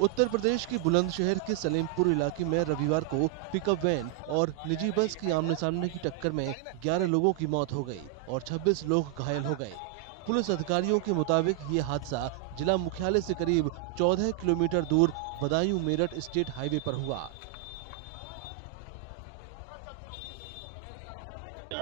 उत्तर प्रदेश के बुलंदशहर के सलेमपुर इलाके में रविवार को पिकअप वैन और निजी बस की आमने सामने की टक्कर में 11 लोगों की मौत हो गई और 26 लोग घायल हो गए। पुलिस अधिकारियों के मुताबिक ये हादसा जिला मुख्यालय से करीब 14 किलोमीटर दूर बदायूं मेरठ स्टेट हाईवे पर हुआ।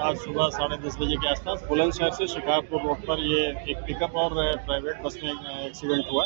आज सुबह साढ़े दस बजे के आसपास बुलंदशहर से शिकारपुर रोड पर ये एक पिकअप और प्राइवेट बस में एक्सीडेंट हुआ।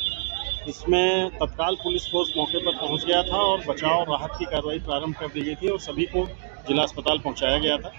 इसमें तत्काल पुलिस फोर्स मौके पर पहुँच गया था और बचाव और राहत की कार्रवाई प्रारंभ कर दी गई थी और सभी को जिला अस्पताल पहुँचाया गया था,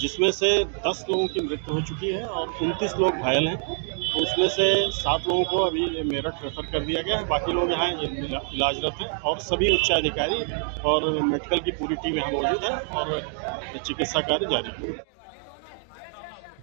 जिसमें से 10 लोगों की मृत्यु हो चुकी है और 29 लोग घायल हैं। तो उसमें से सात लोगों को अभी मेरठ रेफर कर दिया गया है। बाकी लोग यहाँ इलाजरत हैं और सभी उच्च अधिकारी और मेडिकल की पूरी टीम यहाँ मौजूद है और चिकित्सा कार्य जारी है।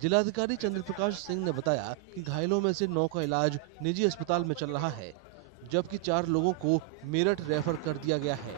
जिलाधिकारी चंद्र प्रकाश सिंह ने बताया कि घायलों में से नौ का इलाज निजी अस्पताल में चल रहा है। जबकि चार लोगों को मेरठ रेफर कर दिया गया है।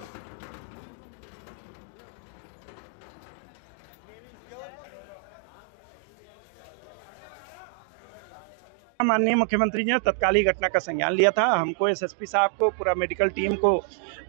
माननीय मुख्यमंत्री जी ने तत्काली घटना का संज्ञान लिया था। हमको एसएसपी साहब को, पूरा मेडिकल टीम को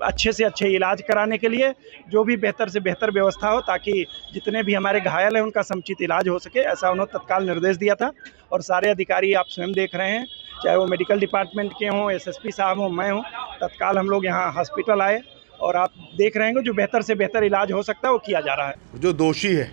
अच्छे से अच्छे इलाज कराने के लिए जो भी बेहतर से बेहतर व्यवस्था हो ताकि जितने भी हमारे घायल हैं उनका समुचित इलाज हो सके, ऐसा उन्होंने तत्काल निर्देश दिया था। और सारे अधिकारी आप स्वयं देख रहे हैं। चाहे वो मेडिकल डिपार्टमेंट के हों एसएसपी साहब हों, मैं हूँ, तत्काल हम लोग यहाँ हॉस्पिटल आए और आप देख रहे हैं जो बेहतर से बेहतर इलाज हो सकता है, वो किया जा रहा है। जो दोषी है,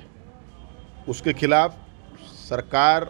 उसके खिलाफ सरकार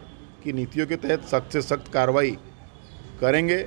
की नीतियों के तहत सख्त से सख्त कार्रवाई करेंगे।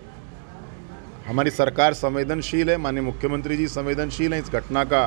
हमारी सरकार संवेदनशील है, माननीय मुख्यमंत्री जी संवेदनशील हैं। इस घटना का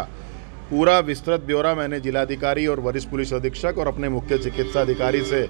पूरा विस्तृत ब्यौरा मैंने जिलाधिकारी और वरिष्ठ पुलिस अधीक्षक और अपने मुख्य चिकित्सा अधिकारी से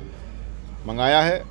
मंगाया है।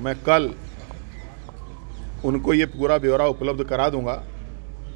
मैं कल उनको ये पूरा ब्यौरा उपलब्ध करा दूँगा।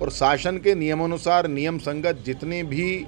और शासन के नियमानुसार नियम संगत जितनी भी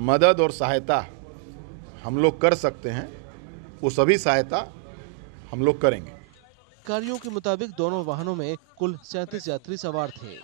मदद और सहायता हम लोग कर सकते हैं, वो सभी सहायता हम लोग करेंगे। कार्यों के मुताबिक दोनों वाहनों में कुल सैंतीस यात्री सवार थे।